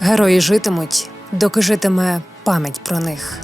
Герої житимуть, доки житиме пам'ять про них.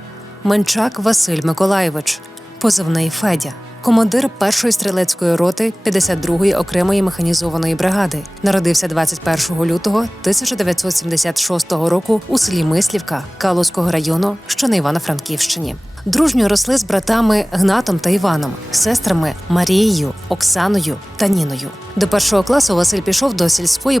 Менчак Василь Миколаєвич, позивний Федя, командир першої стрілецької роти 52-ї окремої механізованої бригади. Народився 21 лютого 1976 року у селі Мислівка Калузького району, що на Івано-Франківщині. Дружньо росли з братами Гнатом та Іваном, сестрами Марією, Оксаною та Ніною. До першого класу Василь пішов до сільської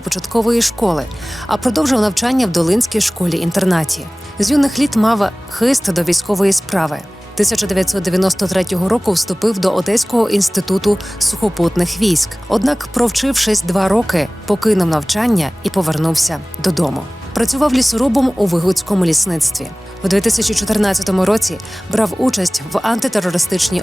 початкової школи, а продовжив навчання в Долинській школі-інтернаті. З юних літ мав хист до військової справи. 1993 року вступив до Одеського інституту сухопутних військ. Однак, провчившись два роки, покинув навчання і повернувся додому. Працював лісорубом у вигуцькому лісництві. У 2014 році брав участь в антитерористичній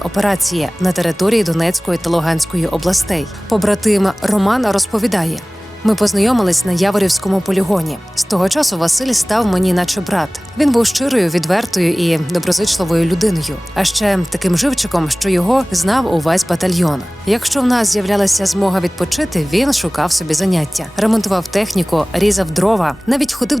операції на території Донецької та Луганської областей. Побратим Роман розповідає: ми познайомились на Яворівському полігоні. З того часу Василь став мені, наче брат. Він був щирою, відвертою і доброзичливою людиною, а ще таким живчиком, що його знав увесь батальйон. Якщо в нас з'являлася змога відпочити, він шукав собі заняття, ремонтував техніку, різав дрова, навіть ходив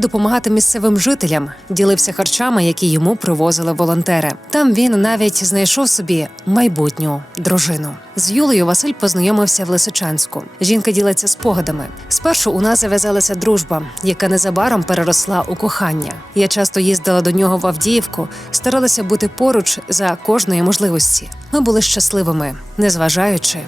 допомагати місцевим жителям, ділився харчами, які йому привозили волонтери. Там він навіть знайшов собі майбутню дружину. З Юлею Василь познайомився в Лисичанську. Жінка ділиться спогадами. Спершу у нас зав'язалася дружба, яка незабаром переросла у кохання. Я часто їздила до нього в Авдіївку, старалася бути поруч за кожної можливості. Ми були щасливими, незважаючи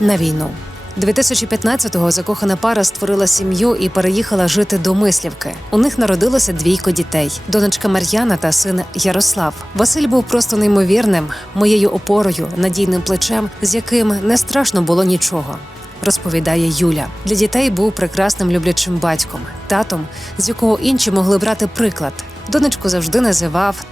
на війну. 2015-го закохана пара створила сім'ю і переїхала жити до Мислівки. У них народилося двійко дітей: донечка Мар'яна та син Ярослав. Василь був просто неймовірним, моєю опорою, надійним плечем, з яким не страшно було нічого. Розповідає Юля для дітей був прекрасним люблячим батьком, татом, з якого інші могли брати приклад. Донечку завжди називав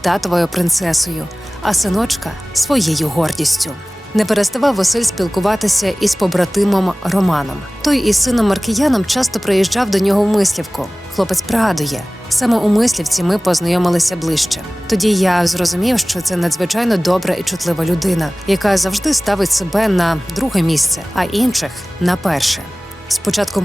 татовою принцесою, а синочка своєю гордістю. Не переставав Василь спілкуватися із побратимом Романом. Той із сином Маркіяном часто приїжджав до нього в мислівку. Хлопець пригадує, саме у мислівці ми познайомилися ближче. Тоді я зрозумів, що це надзвичайно добра і чутлива людина, яка завжди ставить себе на друге місце, а інших на перше. З початком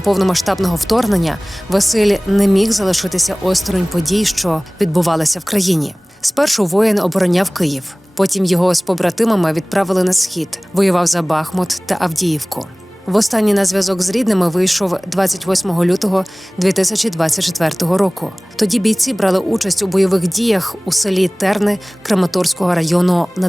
повномасштабного вторгнення Василь не міг залишитися осторонь подій, що відбувалися в країні. Спершу воїн обороняв Київ. Потім його з побратимами відправили на схід, воював за Бахмут та Авдіївку. Востаннє на зв'язок з рідними вийшов 28 лютого 2024 року. Тоді бійці брали участь у бойових діях у селі Терни Краматорського району на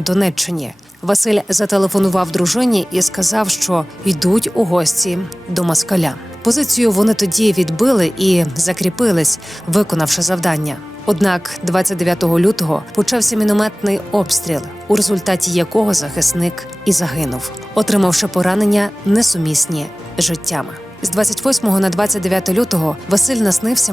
Донеччині. Василь зателефонував дружині і сказав, що йдуть у гості до москаля. Позицію вони тоді відбили і закріпились, виконавши завдання. Однак 29 лютого почався мінометний обстріл, у результаті якого захисник і загинув, отримавши поранення несумісні з життями. З 28 на 29 лютого Василь наснився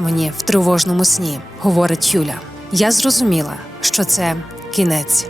мені в тривожному сні, говорить Юля. Я зрозуміла, що це кінець.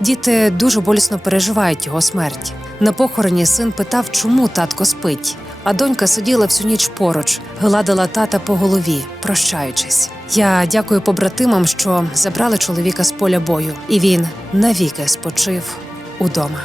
Діти дуже болісно переживають його смерть. На похороні син питав, чому татко спить. А донька сиділа всю ніч поруч, гладила тата по голові, прощаючись. Я дякую побратимам, що забрали чоловіка з поля бою, і він навіки спочив удома.